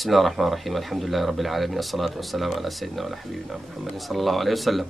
بسم الله الرحمن الرحيم. الحمد لله رب العالمين. الصلاة والسلام على سيدنا وعلى حبيبنا محمد صلى الله عليه وسلم.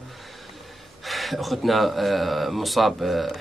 أختنا آه، مصاب آه،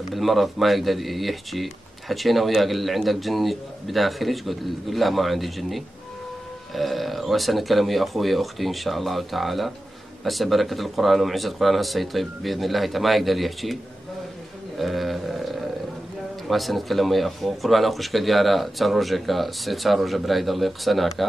بالمرض ما يقدر يحكي. حكينا وياه قال عندك جني بداخلك قل لا ما عندي جني. آه، وسنتكلم ويا أخوي أختي إن شاء الله تعالى. هسه بركة القرآن ومعزة القرآن هسه يطيب بإذن الله. ما يقدر يحكي واسە نتکەلم ئەخۆ قوربانە خوشکە دیارە چەند ڕۆژێکە سێ چار ڕۆژە برای دەڵێ قسە ناکە.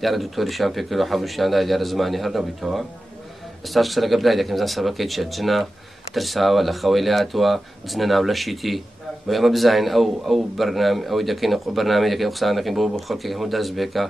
دیارە دوتۆریشان پێکرد هەمووشیاندا دیارە زمانی هەر نەبییتەوە ئستاش قسە لەگە برای دەکەم زان سەبەکەی چێت جنە ترساوە لە خەوەی لاتوە جنە ناو لە شیتی. بۆ ئەمە بزانین ئەو ئەو بەرنام ئەوی دەکەین بەرنامە دەکەین قسانەکەین بۆ بۆ خەڵکی هەموو دەست بێکە.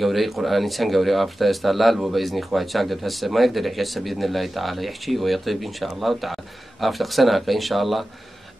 گەورەی قورآانی چەند گەوری ئافتا ئێستا لال بۆ بەیزنی خوای چاک دەت هەسە مایک دەرەحێ سەبیێن لای تعاالە یحچی و یطیب إن شاء الله تعالى ئافتا قسە ناکە إن شاء الله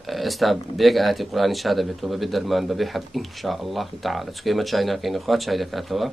ئێستا بێک ئاتی قورانی شا دەبێتەوە بەبێ دەرمان بەبێ حەب ئینشاء الله تعاالە چکەمە چای ناکەین خوا چای دەکاتەوە؟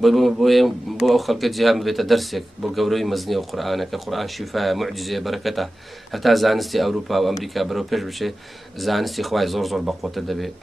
بۆ ئەو خەڵکە جیان بێتە دەرسێک بۆ گەورەی مەزنی و قورآانەکە قورآان شیفاە معجززیێ بەرەکەتە. هەتا زانستی ئەوروپا و ئەمریکا بەرەو پێش بچێ زانستی خخوای زۆر زۆر بەقۆتە دەبێت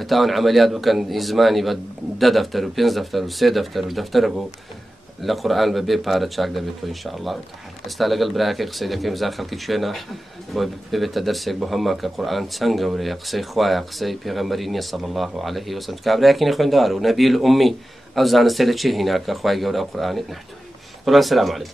هەتاوان عملیات بکەن زمانی بە دە دەفتەر و پێنج دەفتەر و سێ دەفتەر و دەفتەرە بوو لە قورآان بەبێ پارە چاک دەبێت و ئینشاء الله ئێستا لەگەڵ براکە قسەی دەکەیم زان خەڵکی شوێنە بۆ ببێتە دەرسێک بۆ هەمما کە قورآان چەند گەورەیە قسەی خوایە قسەی پێغەمەری نییە سەڵ الله عليه وسلم. کابرااکی خوێندار و نەبیل ئومی ئەو زانستێ لە چێ هیناکە خخوای گەورە قورآانی ناتوە قورآن سلام عليكم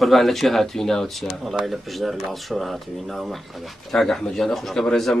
قوربان لە چێ هاتووی ناوت چیا وڵی لە پشدار لە شۆ هاتووی ناو مەحقەبە کاگە ئەحمەجان خوشکە بەڕێزم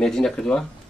مێدینە کردووە نەخێر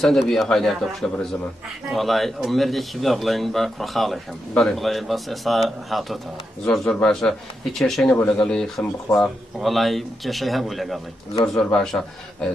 چەندە بی ئەهای خوشکە بەڕێزەمان وڵی ئەو مردێکی بێ بڵێن بە کوڕخاڵێکم بەڵێ. بڵێ بەس ئێستا هاتوتەوە. زۆر زۆر باشە. هیچ کێشەی نەبوو لەگەڵی خم بخوا؟ وڵی کێشەی هەبوو لەگەڵی. زۆر زۆر باشە.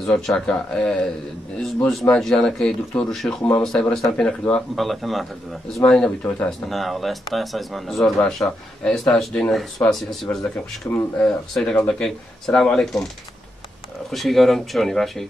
زۆر چاکە. بۆ زمان جیرانەکەی دکتۆر و شێخ و مامۆستای بەرستان پێ نەکردووە؟ بەڵەکەمان کردووە زمانی نەبییتەوە تا ئێستا ناوڵی ئێستا سایزمان زۆر باشە. ئێستاش دێنە سواسی هەسی بەرز دەکەم خوشکم قسەی لەگەڵ دەکەی سلام عیکم خوشکی گەورم. چۆنی باشی؟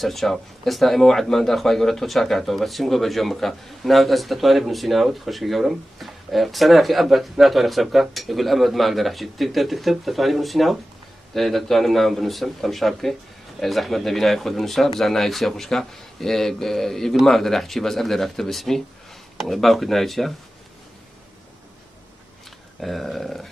سەر چاو. ئێستا ئێمە وعدماندا خخوای گەورە تۆ چاکاتەوە. بە چیم گۆ بە جۆم بکە؟ ناوت ئەس دەتوانێت بنووسی ناوت؟ خوشکی گەورم. قسە ناکە ئەبەت ناتوانێت قسە بکە. یگول ئەمەد ماک دەراحچیت تکتەر تکتب دەتوانانی بنووسی ناوت؟ دەتوانم نام بنووسم. تەمشا بکەی زەحمت نبی ناوی خۆ بنووسە. بزان ناوی چیە خوشکە؟ یگول ماک دەراحچی بەس ئەک دەراکتە بسمی. باوکت ناوی چیە؟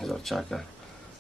زۆر چاکە.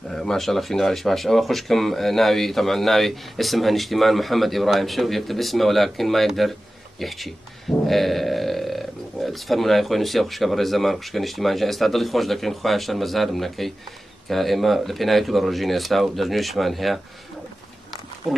ماشاءله خينارش باش. أو خشكم ناوي طبعا ناوي اسمها نشتمان محمد إبراهيم شوف يكتب اسمه ولكن ما يقدر يحكي فەرمونای خۆی نووسی خوشکە بەڕێ زەمان خوشکە نیشتیمان ئێستا دڵی خۆش دەکەین خخوای شەر مەزارم نەکەی. کە ئێمە لە پێناوی تو بە ڕۆژین ئێستا و دەستنوێشمان هەیە.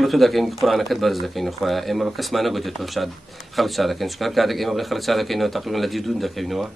لە تو دەکەین قورانەکەت بەرز دەکەین خخوای ئێمە بە کەسمان نەگوتێت تۆ شاد خەڵک چا دەکەین. چکار کاتێک ئێمە بڵێ خەڵک چا دەکەینەوە؟ تقریبا لە دیدون دەکەینەوە.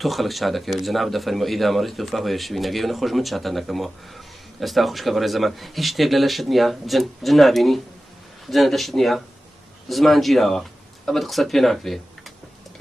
تۆ خەڵک چا دەکەوێت جناب دەفەرمە ئیدا مەڕیت و فەهۆی شوی نەگەی نەخۆش من چاتە نەکەمەوە ئێستا خوشکە بەڕێ زەمان هیچ شتێک لە لەشت نییە جن نبینی. جنە دەشت نییە زمان گیراوە ئەبەت قسەت پێ ناکرێت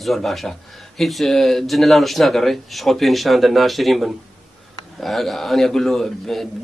زۆر باشە هیچ جنەلانش ناگەڕێ شخۆ پێ نیشاندە ناشرین بن. ئەنیا گوڵ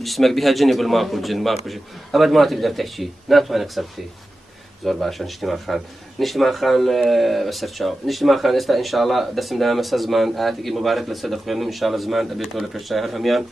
جسمێک بیها جنی گوڵ ماکو جن ماکوژی ئەبەت ماتی دەرتەحچی ناتوانێت قسە بکەی زۆر باشە. نیشتیمان خان. نیشتیمان خان بەسەر چاو. نیشتیمان خان ئێستا ئینشاالله دەستم دامەسە زمان ئاتێکی مبارەك لەسەر دەخوێنم. انشاءڵە زمان دەبێتەوە لە پێشای هەمیان.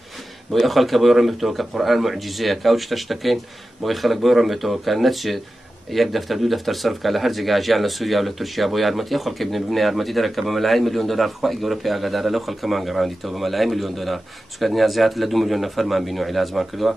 بۆی ئەو خەڵکە بۆی ڕێمێتەوە کە قورآان معجززەیە کاوچ تەشتەکەین بۆی خەڵک بۆ ڕێمێتەوە کە یەک دەفتەر دوو دەفتەر سەرکە لە هەر جگاژیان لە سووریا لە تورکیا بۆ یارمەتی خەڵکی بنێ بنە یارمەتی دەرەکە بە مەلای میلیۆن دلار خخوای گەورە پێ ئاگادارە لەو خەڵکەمان گەڕاندیتەوە بە مەلای میلیۆن دلار. چکە دنیا زیات لە دو میلیۆن نەفەرمان بین و عیلازمان کردووە.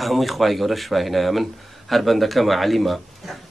هەمووی خخوای گەورە شوهێنایە من هەر بەندەکەمە علیمە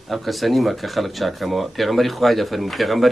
ئەو کەسەنیمە کە خەڵک چاکەمەوە. پێغمبەری خوای دەفەرمی پێغمبەر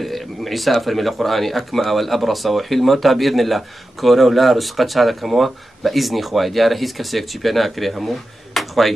عیسا فەرمی لە قورآانی ئەکمە ئەوە ئەبرەسەوە حیلمە تا بیرن لە کۆرە و لار و سقە چاکەمەوە بە ئیزنی خوای. دیارە هیچ کەسێک چی پێ ناکرێ هەموو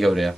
گەورەیە.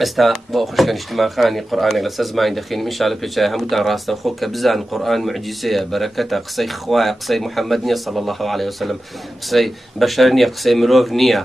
ئێستا بۆ خوشکە نیشتماخانی قورآانێک لە سە زمانی دەخین میشا لە پێچای هەمووتان ڕاستە. خۆ کە بزان قورآان معجیسەیە بەرەکەتە قسەی خوایە قسەی محەممەد نییە صل الله عليه وسلم. قسەی بەشەر نییە قسەی مرۆڤ نییە.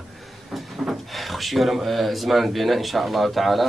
خشيرم زمان بينا إن شاء الله تعالى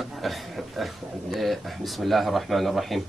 بسم الله الرحمن الرحيم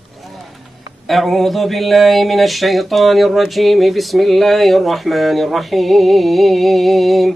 أعوذ بالله من الشيطان الرجيم. بسم الله الرحمن الرحيم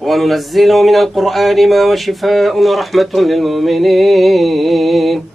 وننزل من القرآن ما وشفاء ورحمة للمؤمنين.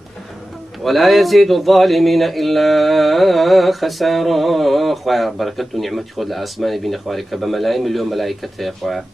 ولا يزيد الظالمين إلا خسارا. خويا بركة نعمتي خذ الأسمان بين أخوارك بملايين مليون ملائكة يا خويا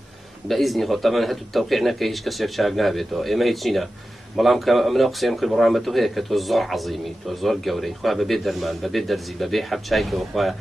بإذن خذ طبعا هاتو التوقيع نكا هيش كسيك شاق نابيتو إما هيتشينا. بەڵام کە ئەمە قسەم کرد بەڕامە تۆ هەیە کە تۆ زۆر عظیمی تۆ زۆر گەورەی خوا بەبێ دەرمان بەبێ دەرزی بەبێ حەبچایکەوە خخوایە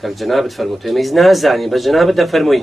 کە جنابت فەرمو تۆمەیز نازانی بە جنابت دەفەرمووی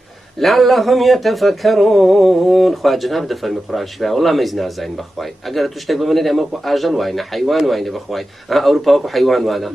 لعلهم يتفكرون. خوا جناب دفر من القرآن شفاء والله ما يزنا زين بخواي أقل تشتك بمن دي أمكو أجل واينا حيوان واينا بخواي أوروبا وكو حيوان وأنا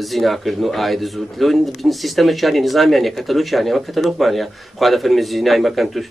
زیناکردن و ئاید زود. لۆ سیستەمەیانی نظامیان کەتەلوچیان ئەمە کەتەلوکمانە خوا دەفەرمی زینای مەکەن توش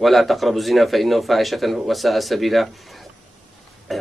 ولا تقرب زینا فإنه فاحشة وساء سبيلا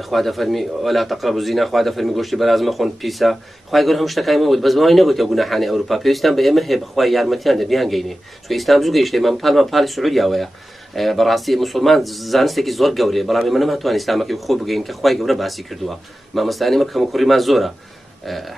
خواده فرمی ولا تقربوا الزنا خواده فرمی گوشتی براز مخون پیسا. خوای گور هم شتکای مود بس بوای نگوت گناهانی اروپا. پیستان به امه به خوای یارمتیان ده بیان گینی چون اسلام زو گیشته من پالما پال سعودیا ویا بەڕاستی مسلمان زانستێکی زۆر گەورەیە بەڵامی من نەماتوان ئسلامەکەی خۆ بگەین کە خخوای گەورە باسی کردووە مامەستانیمە کەمە کوڕیمان زۆرە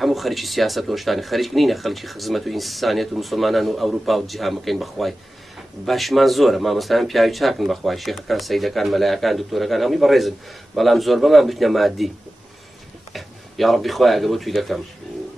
هەموو خەرکی سیاست تۆشتانی خەرج نینە خەلکی خزمەت و ئینسانیت و مسلمانان و ئەوروپا و جیهامەکەین بەخوای باشمان زۆرە. مامۆستان پیاوی چاکن بەخوای شێخەکان سەیدەکان مەلایەکان دکتۆرەکان هەمی بەڕێزن بەڵام زۆر بەمان بتنە مادی. یاڕبی خۆیگە بۆ توی دەکەم.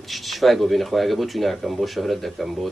شفای بۆ بینە خۆیگە بۆ توی ناکەم بۆ شەهرت دەکەم بۆ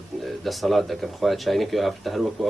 دەسەڵات دەکەم. خخوای چینێکی ئافرتە هەروەکو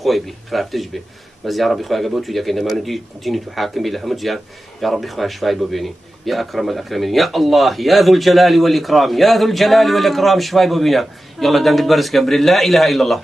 خۆی بی خراپتش بێ. بەس یاڕبی خۆیگە بۆ توی دەکەین. دەمانە دینی تو حاکمی لە هەموو جیان یاڕبی خخوای شفای بۆ بینی. يا أكرم الأكرمين يا الله يا ذو الجلال والإكرام يا ذو الجلال والإكرام شفاي بوبينا يلا دنك برسك بري لا إله إلا الله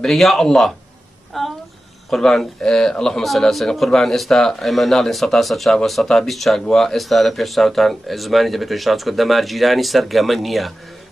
بري يا الله قربان اللهم صل على سيدنا قربان استا ايما نال ستا ستا و ستا 20 چاک بوا استا ل پیشاوتان زمانی دەبێت شات کو دەمار جیرانی سەرگەمە نییە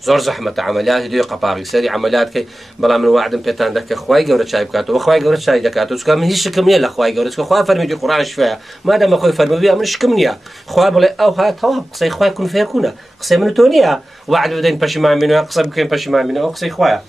زۆر زەحمە عملیات دوێ قپاڕی سەری عملیاتکەی بەڵام من وعدم پێتان دەکە خخوای گەورە چای بکاتەوە خخوای گەورە چای دەکات چکە من هیچ شکم نیە لە خخوای گەورە خوا فەرمیدی قڕان شوێ مادەمە خۆی فەرمەبی من شکم نییە خوا بڵێ ئەو هاتەوە قسەی خخوای کون فێکوونە قسەی من تۆ نییە وعد بدەین پەشیمان بینەوە قسە بکەین پەشیمان بینەوە قسەی خوایە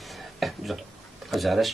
هەزارش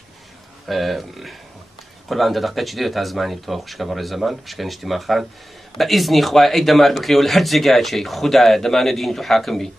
قوربان دەدەقە چی دێت تا زمانی تۆ خوشکە بەڕێ زەمان خوشکە نیشتیما خان. بە ئیزنی خوای ئەی دەمار بکرێ و هەر جێگایچی خدایە دەمانە دین تو حاکم بی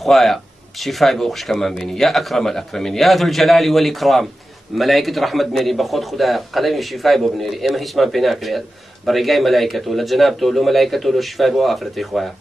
خوایە شفای بۆ خوشکەمان بینی یا ئەکرمە ئەکرمین یا ذو الجلال والإكرام. ملائكة رحمة بنيري بخود خدا قلمي شفاي بو بنيري إما هيش ما بيناكري برقاي ملائكته ولا جنابته لو ملائكته لو شفاي بو افرتي خويا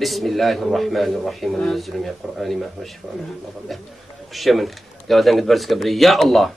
بسم الله الرحمن الرحيم. وننزل من القران ما هو شفاء الشمن قال دنقد برس كبري يا الله.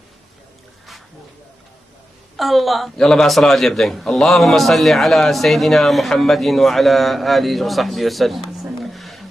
الله. يلا بقى صلاة جبدين اللهم صل على سيدنا محمد وعلى آله وصحبه وسلم.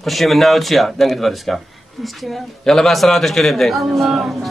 خشي من ناوتشيا دنقد برسكا يلا بقى صلاتك كل يبدين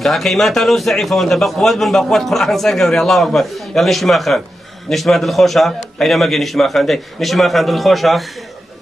كاكي ما تلو ضعيفة وانت بقوات من بقوات قرآن سنقوري الله أكبر. يلا نشتي ما خان. نشتي ما دل خوشة أين ما نشتي ما خان. دي نشتي ما خان دل خوشة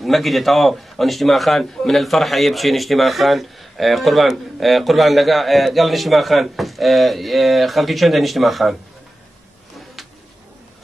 ما قد تواو أو نشتي ما خان. من الفرحة يبشي نشتي ما خان. قربان آه، قربان لقى آه، يلا نشتي ما خان آه، آه، خلقي چند نشتي ما خان؟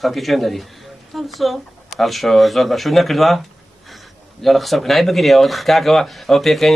خلقي چند دي خلصوا هل شو زور بشو نكردوا يلا خسر كنا بقري أو كاكا أو بيكين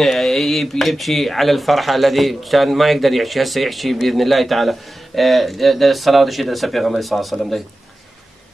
يبكي على الفرحه الذي كان ما يقدر يحكي هسه يحكي بإذن الله تعالى. آه، ده الصلاه وده شيء ده سفي غمر صلى الله عليه وسلم ده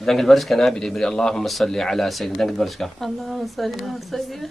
دنق البرس كان ابي اللهم صل على سيدنا. دنق البرس اللهم صل على سيدنا.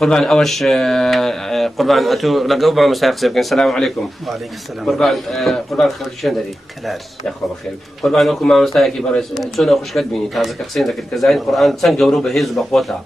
قربان اولش آه، قربان أتو لقوا ما مساق سيبكن السلام عليكم. وعليكم السلام. قربان آه، قربان خلي شنو دري كلار. يا اخو بخير قربان أكو ما مستاكي برس شنو خوش قد تازه كحسين ذكر كزاين القران تنقوروا بهيز بقوتها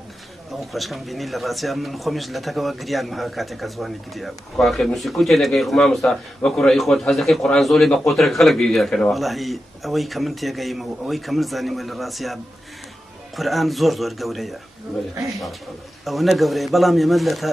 ئەو خۆشکەم بینی لە ڕاستیان من لە تەکەوە گریان مها کاتێکە زوانی گریا خواکە موسیقوت دەگەی خما مستا وەکو ڕێی خۆت هەزەکەی قڕان زۆری بە قوترە خەڵک بیریەکەنەوە وڵی ئەوەی کە من تێگەیمە و ئەوەی کە من زانیمە لە ڕاستیا قورآن زۆر زۆر گەورەیە. ئەوە نە گەورەیە بەڵام ئێمە لە تا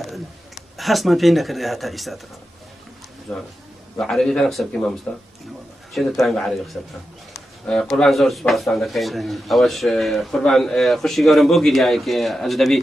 هەستمان پێی نەکردی هاتا ئیساتە عربی كان خسر كيما مستا؟ شنو تايم بعربي خسرتها قربان زۆر سپاسان دەکەین. ئەوەش قوربان خوشی گەورم بۆ گریایەکی ئەج دەبی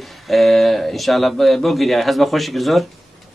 ئینشاالله بۆ گریای هەز بە خۆشی کرد زۆر؟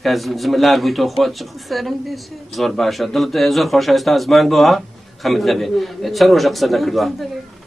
کە زملار بووی تۆ خۆت؟ سرم دێشێ. زۆر باشە. دڵت زۆر خۆشە ئێستا زمان بووە خەمت دەبێت چەند ڕۆژە قسە نەکردووە؟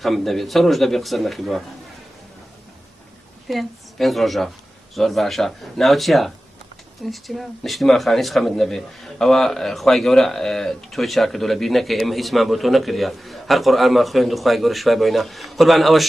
خەمت دەبێت چەند ڕۆژ دەبێت قسە نەکردووە؟ پێنج ڕۆژە زۆر باشە ناوچیە اجتماع نیشتیمان خان هیچ خەمت نەبێ ئەوە خی گەورە تۆ چا کردو لە بیر نەکە ئێمە هیچمان بۆ تۆ نەکردیا هەر قورآمان خوێن و خی گەورە شوای بۆینا قوربان ئەوەش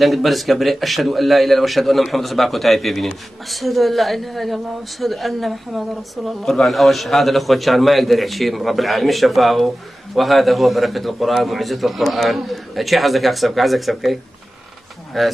دەنگت بەرز کە برێ ئەشهد أن لا إله إلا الله وأشهد أن محمد رسول الله کۆتایی پێبینین قربان أوش هذا الأخوة كان ما يقدر يحكي رب العالمين شفاه وهذا هو بركة القرآن ومعجزة القرآن شيء حزك أكسبك عزك سبكي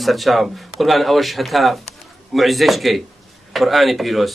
سرشام قربان أوش هتا معزشکەی قورآانی پیرۆز.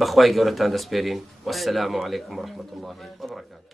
بەخوای گەورەتان دەسپێرین وەسلام علیکم ورحمة الله وبركاته.